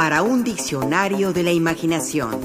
para un diccionario de la imaginación.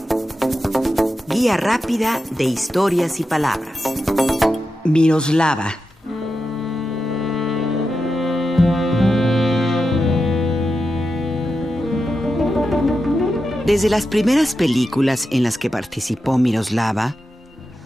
Guía rápida de historias y palabras. Miroslava. Desde las primeras películas en las que participó Miroslava,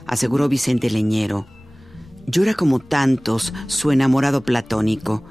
aseguró Vicente Leñero, llora como tantos su enamorado platónico.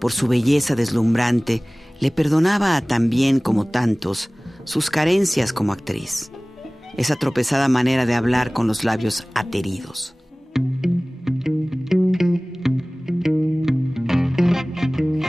Por su belleza deslumbrante, le perdonaba también como tantos sus carencias como actriz. Esa tropezada manera de hablar con los labios ateridos.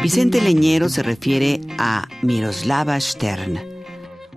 Vicente Leñero se refiere a Miroslava Stern,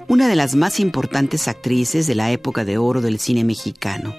una de las más importantes actrices de la época de oro del cine mexicano,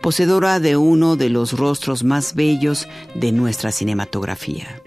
poseedora de uno de los rostros más bellos de nuestra cinematografía.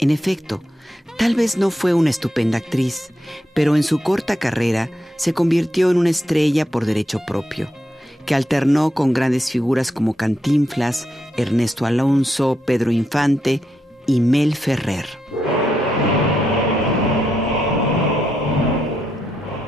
En efecto, tal vez no fue una estupenda actriz, pero en su corta carrera se convirtió en una estrella por derecho propio, que alternó con grandes figuras como Cantinflas, Ernesto Alonso, Pedro Infante y Mel Ferrer.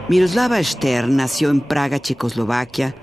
Miroslava Stern nació en Praga, Checoslovaquia,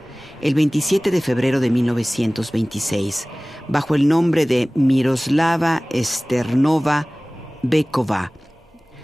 el 27 de febrero de 1926, bajo el nombre de Miroslava Sternova Bekova.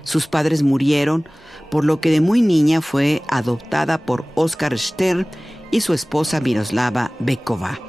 Sus padres murieron, por lo que de muy niña fue adoptada por Oskar Stern y su esposa Miroslava Bekova.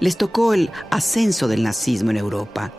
Les tocó el ascenso del nazismo en Europa,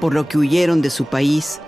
por lo que huyeron de su país.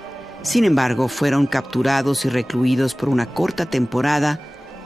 Sin embargo, fueron capturados y recluidos por una corta temporada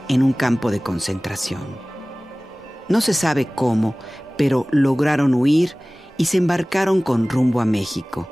en un campo de concentración. No se sabe cómo, pero lograron huir y se embarcaron con rumbo a México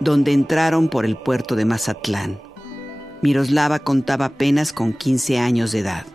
donde entraron por el puerto de Mazatlán. Miroslava contaba apenas con 15 años de edad.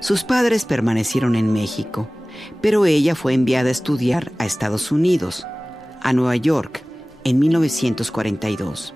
Sus padres permanecieron en México, pero ella fue enviada a estudiar a Estados Unidos, a Nueva York, en 1942.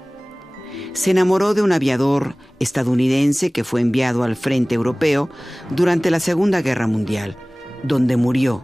Se enamoró de un aviador estadounidense que fue enviado al frente europeo durante la Segunda Guerra Mundial, donde murió.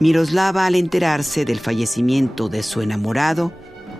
Miroslava, al enterarse del fallecimiento de su enamorado,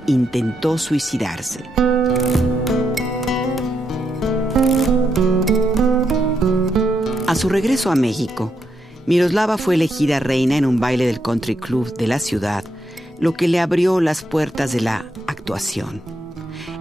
intentó suicidarse. A su regreso a México, Miroslava fue elegida reina en un baile del country club de la ciudad, lo que le abrió las puertas de la actuación.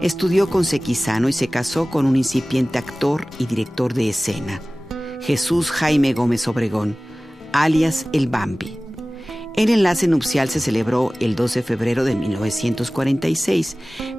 Estudió con Sequizano y se casó con un incipiente actor y director de escena, Jesús Jaime Gómez Obregón, alias El Bambi. El enlace nupcial se celebró el 12 de febrero de 1946,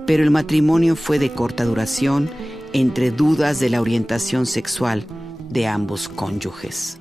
pero el matrimonio fue de corta duración entre dudas de la orientación sexual de ambos cónyuges.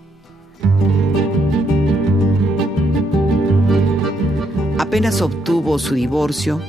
Apenas obtuvo su divorcio,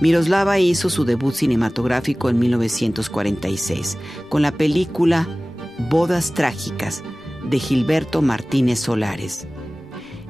Miroslava hizo su debut cinematográfico en 1946 con la película Bodas Trágicas de Gilberto Martínez Solares.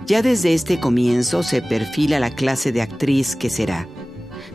Ya desde este comienzo se perfila la clase de actriz que será,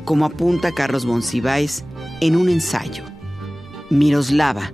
como apunta Carlos Monsiváis en un ensayo. Miroslava,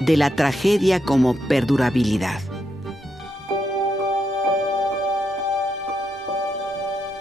de la tragedia como perdurabilidad.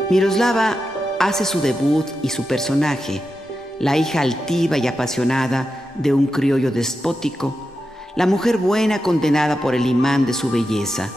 Miroslava hace su debut y su personaje, la hija altiva y apasionada de un criollo despótico, la mujer buena condenada por el imán de su belleza,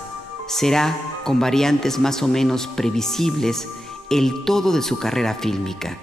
será con variantes más o menos previsibles, el todo de su carrera fílmica.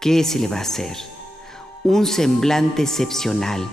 ¿Qué se le va a hacer? Un semblante excepcional,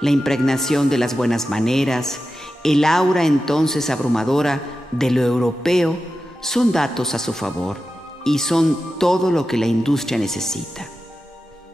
la impregnación de las buenas maneras, el aura entonces abrumadora de lo europeo, son datos a su favor y son todo lo que la industria necesita.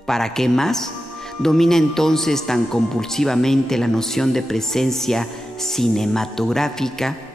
¿Para qué más? Domina entonces tan compulsivamente la noción de presencia cinematográfica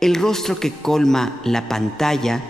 el rostro que colma la pantalla,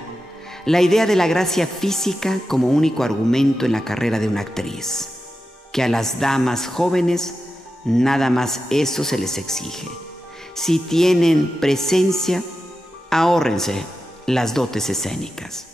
la idea de la gracia física como único argumento en la carrera de una actriz, que a las damas jóvenes nada más eso se les exige. Si tienen presencia, ahórrense las dotes escénicas.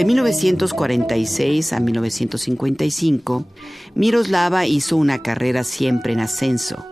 De 1946 a 1955, Miroslava hizo una carrera siempre en ascenso,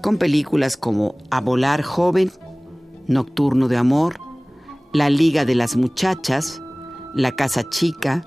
con películas como A volar joven, Nocturno de amor, La Liga de las Muchachas, La Casa Chica,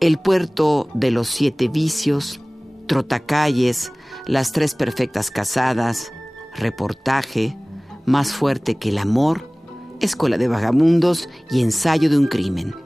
El puerto de los siete vicios, Trotacalles, Las tres perfectas casadas, Reportaje, Más fuerte que el amor, Escuela de Vagamundos y Ensayo de un crimen.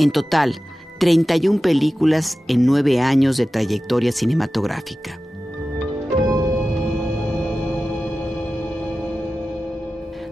En total, 31 películas en nueve años de trayectoria cinematográfica.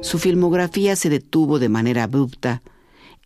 Su filmografía se detuvo de manera abrupta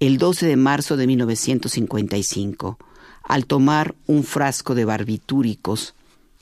el 12 de marzo de 1955 al tomar un frasco de barbitúricos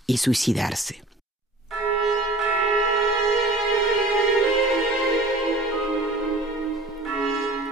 y suicidarse.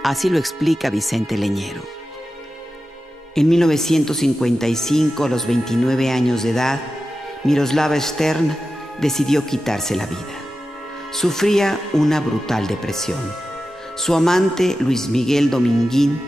Así lo explica Vicente Leñero. En 1955, a los 29 años de edad, Miroslava Stern decidió quitarse la vida. Sufría una brutal depresión. Su amante, Luis Miguel Dominguín,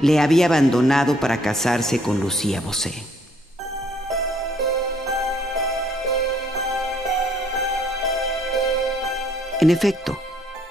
le había abandonado para casarse con Lucía Bosé. En efecto,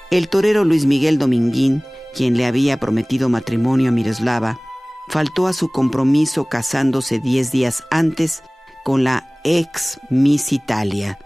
el torero Luis Miguel Dominguín, quien le había prometido matrimonio a Miroslava, faltó a su compromiso casándose diez días antes con la ex Miss Italia,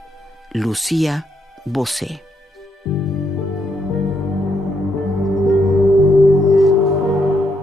Lucía Bosé.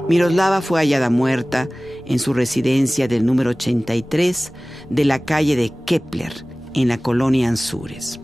Miroslava fue hallada muerta en su residencia del número 83 de la calle de Kepler, en la colonia Anzures.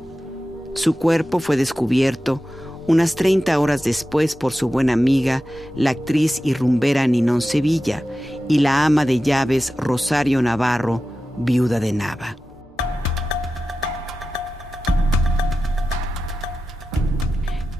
Su cuerpo fue descubierto unas 30 horas después por su buena amiga, la actriz y rumbera Ninón Sevilla, y la ama de llaves Rosario Navarro, viuda de Nava.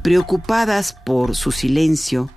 Preocupadas por su silencio,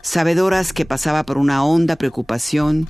sabedoras que pasaba por una honda preocupación,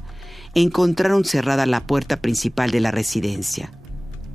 encontraron cerrada la puerta principal de la residencia.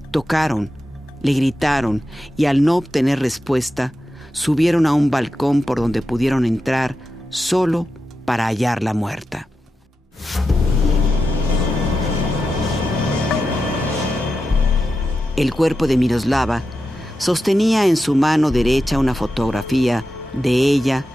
Tocaron, le gritaron y al no obtener respuesta, subieron a un balcón por donde pudieron entrar solo para hallarla muerta. El cuerpo de Miroslava sostenía en su mano derecha una fotografía de ella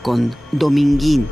con Dominguín.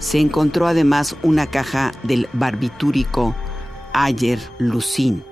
Se encontró además una caja del barbitúrico Ayer Lucin,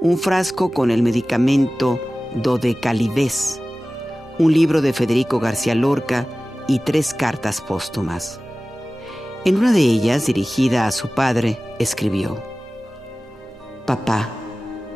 un frasco con el medicamento Dodecalibés un libro de Federico García Lorca y tres cartas póstumas. En una de ellas, dirigida a su padre, escribió, Papá,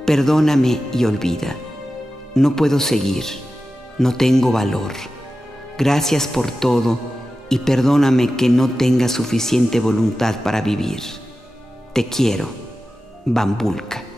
perdóname y olvida. No puedo seguir, no tengo valor. Gracias por todo y perdóname que no tenga suficiente voluntad para vivir. Te quiero, Bambulca.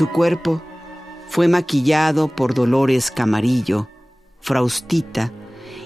Su cuerpo fue maquillado por Dolores Camarillo, Fraustita,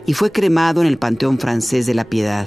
y fue cremado en el Panteón Francés de la Piedad,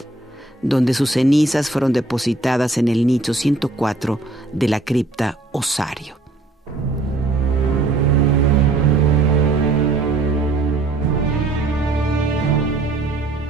donde sus cenizas fueron depositadas en el nicho 104 de la cripta Osario.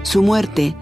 Su muerte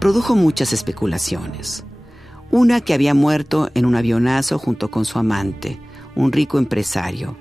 produjo muchas especulaciones. Una que había muerto en un avionazo junto con su amante, un rico empresario,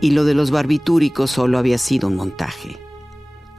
y lo de los barbitúricos solo había sido un montaje.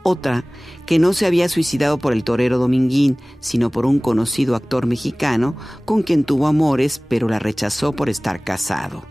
Otra, que no se había suicidado por el torero Dominguín, sino por un conocido actor mexicano con quien tuvo amores, pero la rechazó por estar casado.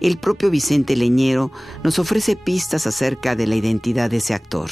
El propio Vicente Leñero nos ofrece pistas acerca de la identidad de ese actor.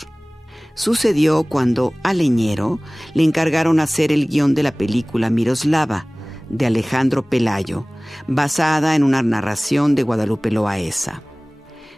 Sucedió cuando a Leñero le encargaron hacer el guion de la película Miroslava, de Alejandro Pelayo, basada en una narración de Guadalupe Loaesa.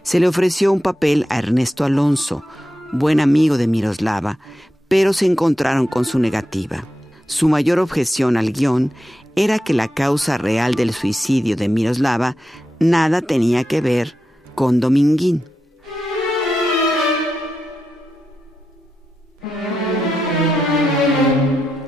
Se le ofreció un papel a Ernesto Alonso, buen amigo de Miroslava, pero se encontraron con su negativa. Su mayor objeción al guion era que la causa real del suicidio de Miroslava nada tenía que ver con Dominguín.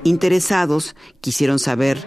Interesados quisieron saber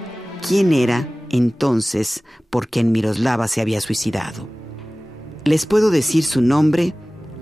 quién era entonces por quien Miroslava se había suicidado. Les puedo decir su nombre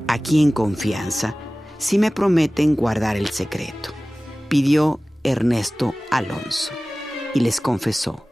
aquí en confianza, si me prometen guardar el secreto. Pidió Ernesto Alonso y les confesó,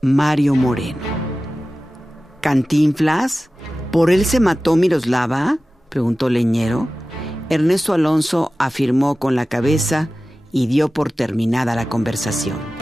Mario Moreno. ¿Cantinflas? ¿Por él se mató Miroslava? preguntó Leñero. Ernesto Alonso afirmó con la cabeza y dio por terminada la conversación.